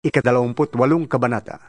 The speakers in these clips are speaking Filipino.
Ikadalawamput walong kabanata.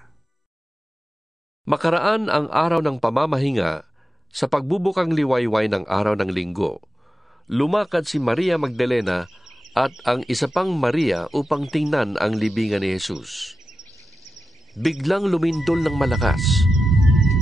Makaraan ang araw ng pamamahinga sa pagbubukang liwayway ng araw ng linggo. Lumakad si Maria Magdalena at ang isa pang Maria upang tingnan ang libingan ni Jesus. Biglang lumindol ng malakas.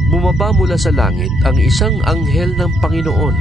Bumaba mula sa langit ang isang anghel ng Panginoon.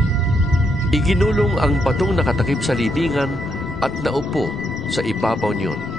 Iginulong ang batong nakatakip sa libingan at naupo sa ibabaw niyon.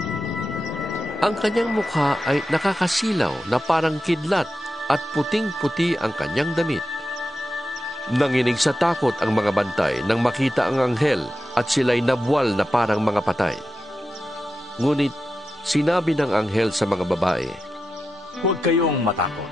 Ang kanyang mukha ay nakakasilaw na parang kidlat at puting-puti ang kanyang damit. Nanginig sa takot ang mga bantay nang makita ang anghel at sila'y nabwal na parang mga patay. Ngunit sinabi ng anghel sa mga babae, Huwag kayong matakot.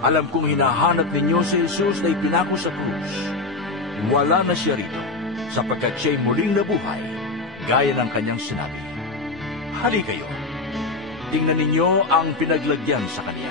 Alam kong hinahanap ninyo si Jesus na ipinako sa krus. Wala na siya rito, sapagkat siya'y muling nabuhay, gaya ng kanyang sinabi. Hali kayo. Tingnan ninyo ang pinaglagyan sa kanya.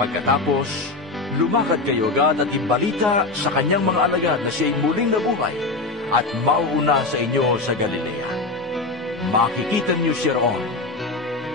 Pagkatapos, lumakad kayo agad at ibalita sa kanyang mga alagad na siya'y muling nabuhay at mauuna sa inyo sa Galilea. Makikita niyo siya roon.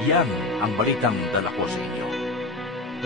Yan ang balitang dala ko sa inyo.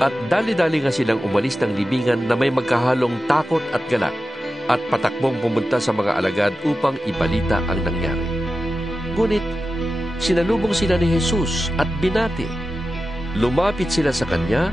At dali-dali nga silang umalis ng libingan na may magkahalong takot at galak at patakbong pumunta sa mga alagad upang ibalita ang nangyari. Ngunit sinalubong sila ni Jesus at binati. Lumapit sila sa kanya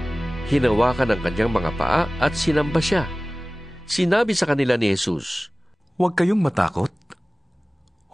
hinawakan ang kanyang mga paa at sinamba siya. Sinabi sa kanila ni Jesus, Huwag kayong matakot.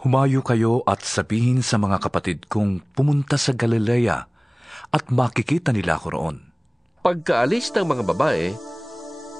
Humayo kayo at sabihin sa mga kapatid kong pumunta sa Galilea at makikita nila ako roon. Pagkaalis ng mga babae,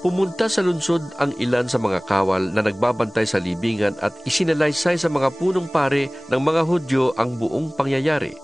pumunta sa lungsod ang ilan sa mga kawal na nagbabantay sa libingan at isinalaysay sa mga punong pare ng mga Hudyo ang buong pangyayari.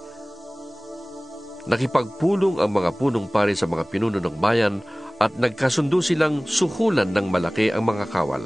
Nakipagpulong ang mga punong pare sa mga pinuno ng bayan at nagkasundo silang suhulan ng malaki ang mga kawal.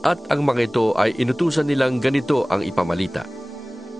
At ang mga ito ay inutusan nilang ganito ang ipamalita.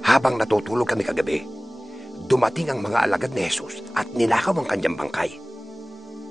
Habang natutulog kami kagabi, dumating ang mga alagad ni Jesus at ninakaw ang kanyang bangkay.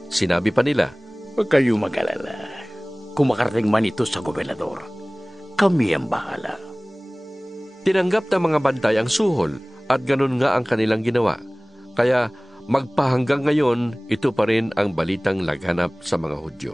Sinabi pa nila, Huwag kayo mag-alala. Kung makarating man ito sa gobernador, kami ang bahala. Tinanggap ng mga bantay ang suhol at ganun nga ang kanilang ginawa. Kaya magpahanggang ngayon, ito pa rin ang balitang laganap sa mga Hudyo.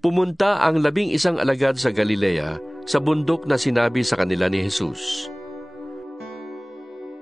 Pumunta ang labing isang alagad sa Galilea sa bundok na sinabi sa kanila ni Jesus.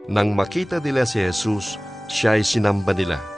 Nang makita nila si Jesus, siya ay sinamba nila.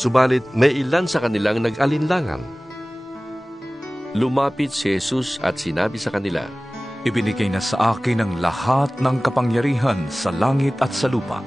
Subalit may ilan sa kanilang nag-alinlangan. Lumapit si Jesus at sinabi sa kanila, Ibinigay na sa akin ang lahat ng kapangyarihan sa langit at sa lupa.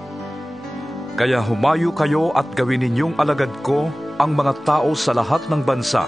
Kaya humayo kayo at gawin ninyong alagad ko ang mga tao sa lahat ng bansa.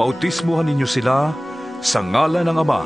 Bautismuhan ninyo sila sa ngala ng Ama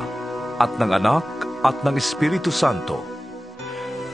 at ng Anak at ng Espiritu Santo.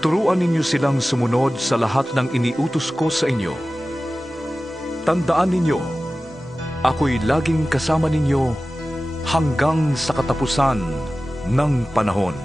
Turuan ninyo silang sumunod sa lahat ng iniutos ko sa inyo. Tandaan ninyo, ako'y laging kasama ninyo hanggang sa katapusan ng panahon.